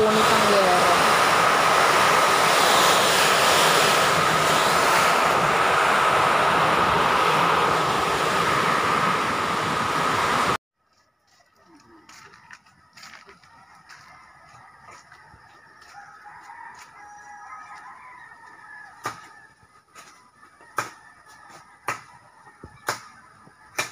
lakas, parang pinupunit ang yero.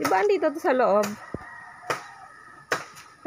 Di ba andito to sa loob?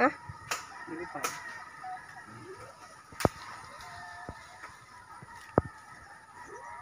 Ha? Hindi pa.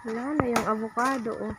Na yung avocado, oh.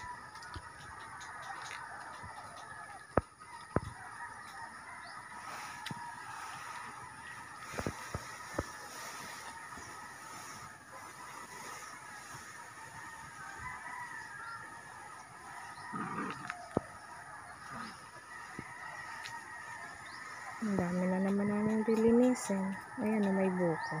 Ang dami na naman namin lilinisin. Ayan na may buko.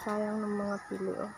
Sayang ng mga pili, oh.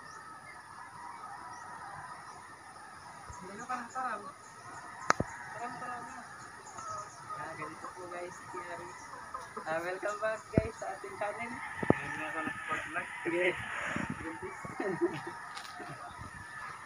Ano ka ng sarap? Sarap sarap. Ah, ganito po guys, Kiyari. Ah, welcome back guys sa ating channel. Ngayon na ako ng spotlight. Sige.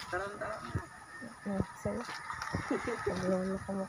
Tarang tarang. Hmm, sa'yo. Ang ko mo.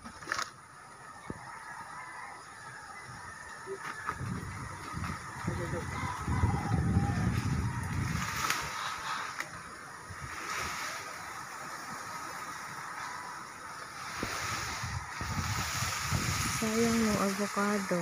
Sayang ng avocado.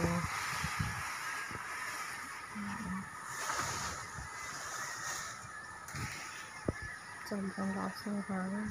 Sobrang lakas ng hangin.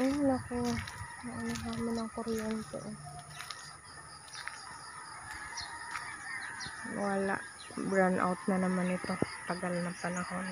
Ay, naku. Ano kami ng kuryente. Wala. Brown out na naman ito. Tagal na panahon.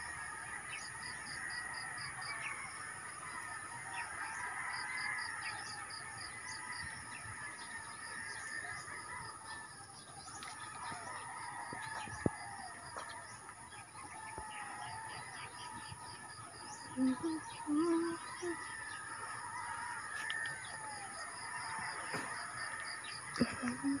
何?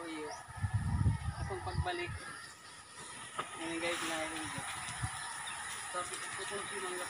Tuyo. Akong pagbalik. Yan guys na yun. Tapos. Una, yung mga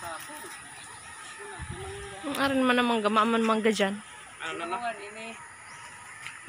Ang aran man namang gama man mangga dyan. ano na? Ini.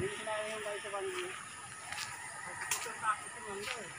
Ini sinabi yung guys sa sa akin sa mangga eh.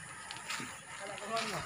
Wala ko mo.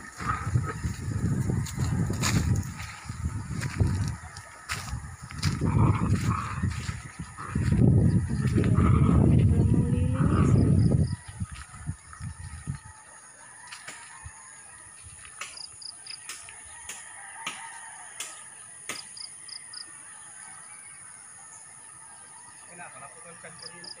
Dito.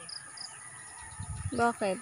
Bakit?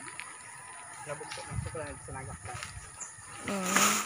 Labog ko na sa sinagak na. Ah.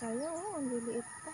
Sayang oh, ang liliit pa.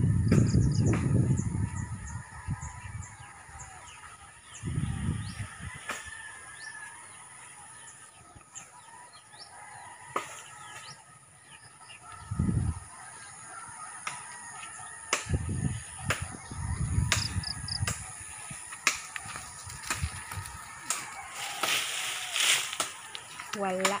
Wala.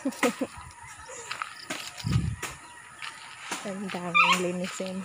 Ang daming linisin.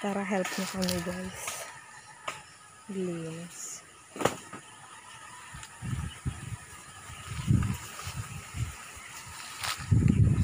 Tara, help mo kami guys. Linis.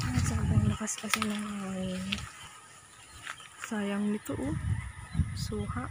Ah, sobrang lakas kasi ng hangin. Sayang nito oh. Suha.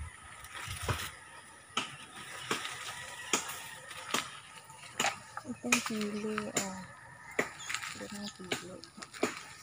Yung pili. Oh. Ito yung pili.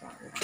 Sayang.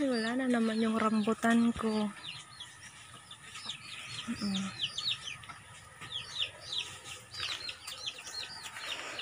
Ay, wala na naman yung rambutan ko. Mm.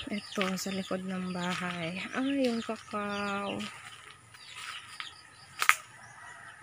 Ito, sa likod ng bahay. Ah, yung kakao.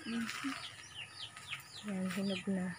Mhm. Yan, hinog na.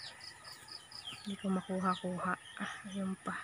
Hindi ko makuha-kuha. Ah, ayun pa.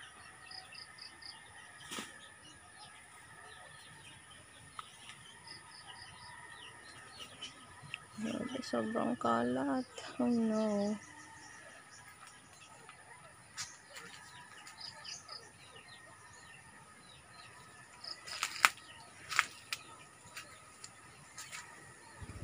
Grabe, sobrang kalat. Oh no.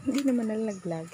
Hindi naman nalaglag.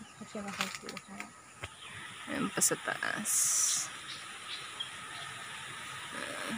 Hindi siya nakakuha. Ayan pa sa taas. Ayan.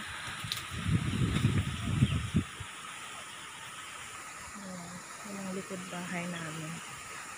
Yan ang likod bahay namin.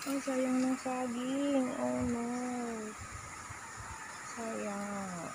Ang sayang ng saging. Oh no. Sayang.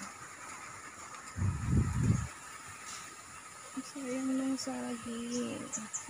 Ang sayang ng saging.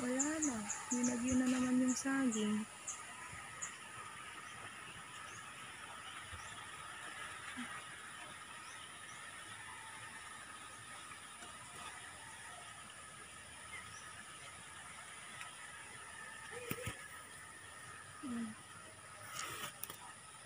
Wala na. Yun na naman yung saging.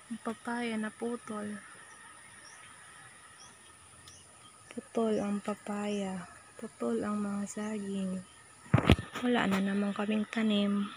Ang papaya na putol. Putol ang papaya. Putol ang mga saging. Wala na naman kaming tanim.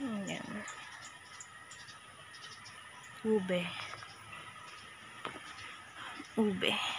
Ayan. Ube. Ube.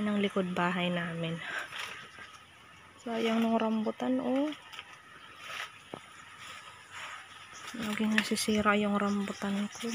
Yan ang likod bahay namin. Sayang nung rambutan, oh. Laging nasisira yung rambutan ko.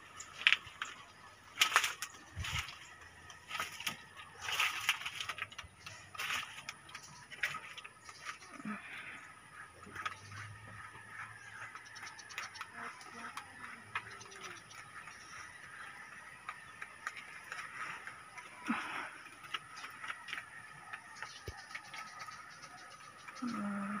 Mm.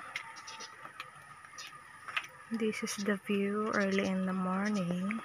This is the view early in the morning.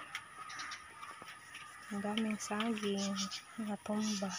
Ang daming saging. Natumba.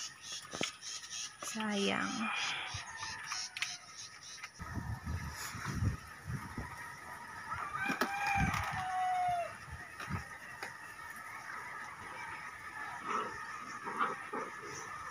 Sayang.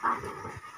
Grabe, hindi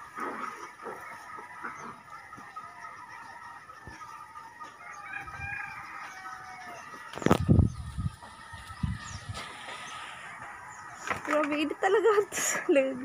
talaga ito sa leg.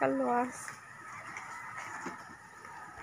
Kalwas.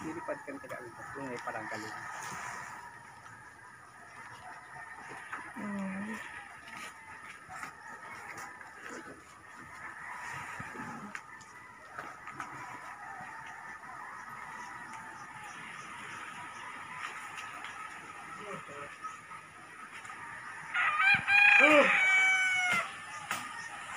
Lilipad kan taga kung may parang kalim.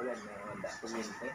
Bulan may wala kuminti.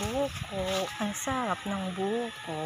Buko. Ang sarap ng buko.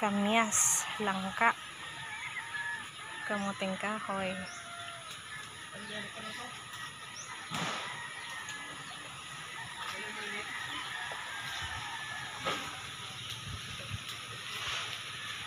Kamyas. Langka. Kamuting kahoy.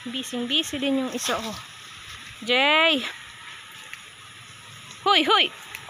Bising-busy din yung isa oh. Jay! Hoy, hoy!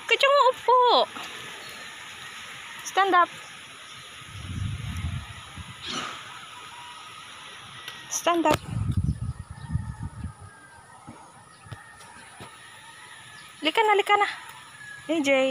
Huwag ka mo upo! Stand up! Stand up! Lika na, lika na! Hey, Jay!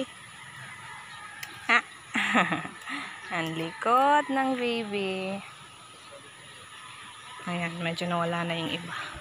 Ha? Ang likod ng baby. Ayan, medyo nawala na yung iba.